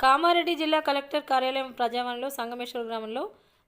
కామారెడ్డి జిల్లా కలెక్టర్ కార్యాలయం ప్రజావనంలో సంగమేశ్వర గ్రామంలో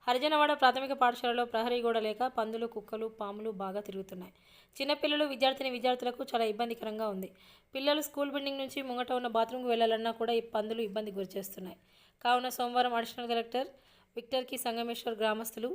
హరిజనవాడ ప్రాథమిక పాఠశాలలో ప్రహరీ గోడ లేక పందులు కుక్కలు పాములు బాగా తిరుగుతున్నాయి. చిన్నపిల్లలు విద్యార్థిని విద్యార్థులకు చాలా ఇబ్బందికరంగా ఉంది. పిల్లలు స్కూల్ బిల్డింగ్ నుంచి ముంగట ఉన్న బాత్రూమ్కి వెళ్ళాలన్నా కూడా ఈ పందులు ఇబ్బంది గురిచేస్తున్నాయి కావున సోమవారం అడిషనల్ కలెక్టర్ విక్టర్కి సంగమేశ్వర్ గ్రామస్తులు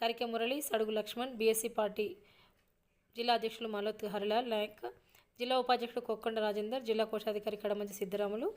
కరికె మురళి సడుగు లక్ష్మణ్ బీఎస్సీ పార్టీ జిల్లా అధ్యక్షులు మలోత్ హరిలాల్ నాయక్ జిల్లా ఉపాధ్యక్షుడు కొక్కొండ రాజేందర్ జిల్లా కోశాధికారి కడమంచి సిద్ధరాములు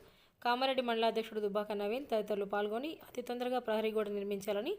కామారెడ్డి మండల అధ్యక్షుడు దుబ్బాక నవీన్ తదితరులు పాల్గొని అతి తొందరగా ప్రహరీ గోడ నిర్మించాలని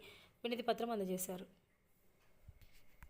వినతి పత్రం అందజేశారు.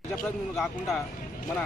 ప్రజాప్రతినిధులు కాకుండా మన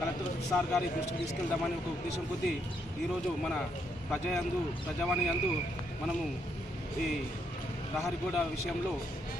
కలెక్టర్ సార్ గారి దృష్టికి తీసుకెళ్దామని ఒక ఉద్దేశం కొద్దీ ఈరోజు మన ప్రజయందు ప్రజావాణి అందు మనము ఈ ప్రహరిగూడ విషయంలో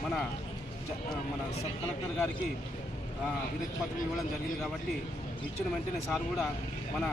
మన మన సబ్ కలెక్టర్ గారికి ఆ, వినతి పత్రం ఇవ్వడం జరిగింది కాబట్టి ఇచ్చిన వెంటనే సార్ కూడా మన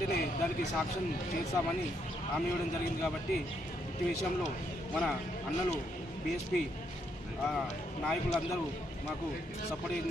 వెంటనే దానికి సాక్ష్యం చేస్తామని హామీ ఇవ్వడం జరిగింది కాబట్టి ఇట్టి విషయంలో మన అన్నలు బీఎస్పీ నాయకులందరూ మాకు సపోర్ట్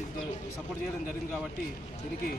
సపోర్ట్ చేయడం జరిగింది కాబట్టి దీనికి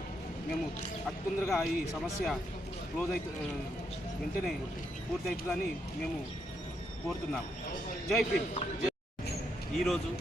మేము అతి తొందరగా ఈ సమస్య క్లోజ్ అయితే వెంటనే పూర్తవుతుందని మేము కోరుతున్నాము జై భీమ్. ఈరోజు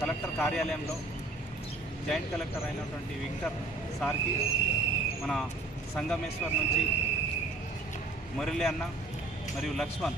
కలెక్టర్ కార్యాలయంలో జాయింట్ కలెక్టర్ అయినటువంటి విక్టర్ సార్కి మన సంగమేశ్వర్ నుంచి మురళి అన్న మరియు లక్ష్మణ్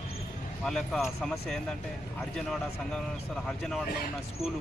వాళ్ళ యొక్క సమస్య ఏంటంటే హరిజనవాడ సంగమేశ్వర హరిజనవాడలో ఉన్న స్కూలు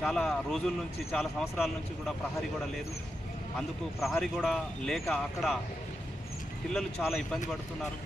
చాలా రోజుల నుంచి చాలా సంవత్సరాల నుంచి కూడా ప్రహరీ కూడా లేదు. అందుకు ప్రహరీ కూడా లేక అక్కడ పిల్లలు చాలా ఇబ్బంది పడుతున్నారు.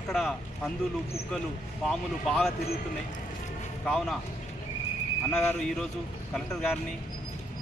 అక్కడ పందులు కుక్కలు పాములు బాగా తిరుగుతున్నాయి. కావున అన్నగారు ఈరోజు కలెక్టర్ గారిని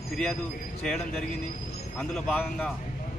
ఫిర్యాదు చేయడం జరిగింది. అందులో భాగంగా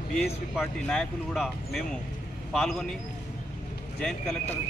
బీఎస్పీ పార్టీ నాయకులు కూడా మేము పాల్గొని జాయింట్ కలెక్టర్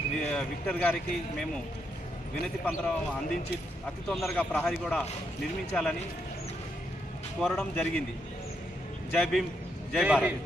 విక్టర్ గారికి మేము వినతి పత్రం అందించి అతి తొందరగా ప్రహరీ కూడా నిర్మించాలని కోరడం జరిగింది. జై భీమ్ జై భారత్.